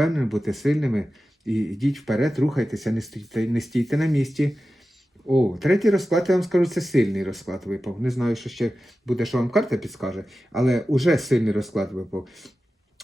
впевненими, бути сильними і йдіть вперед, рухайтеся, не стійте, не стійте на місці. О, третій розклад, я вам скажу, це сильний розклад випав. Не знаю, що ще буде, що вам карта підскаже, але уже сильний розклад випав.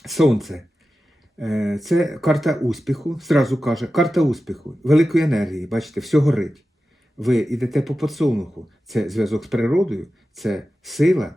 Сонце. Е, Це карта успіху. Зразу каже, карта успіху, великої енергії. Бачите, все горить. Ви йдете по подсолнуху. Це зв'язок з природою, це сила.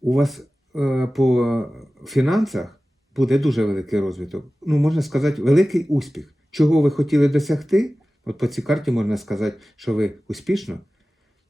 У вас е, по фінансах буде дуже великий розвиток. Ну, можна сказати, великий успіх. Чого ви хотіли досягти? От по цій карті можна сказати, що ви успішно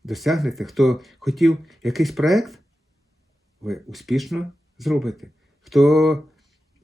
досягнете. Хто хотів якийсь проект, ви успішно зробите. Хто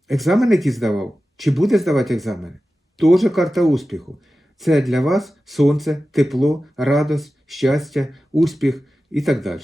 екзамени якісь здавав, чи буде здавати екзамени, теж карта успіху. Це для вас сонце, тепло, радость, щастя, успіх і так далі.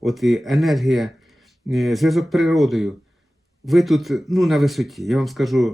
От і енергія, е, зв'язок з природою. Ви тут ну, на висоті. Я вам скажу,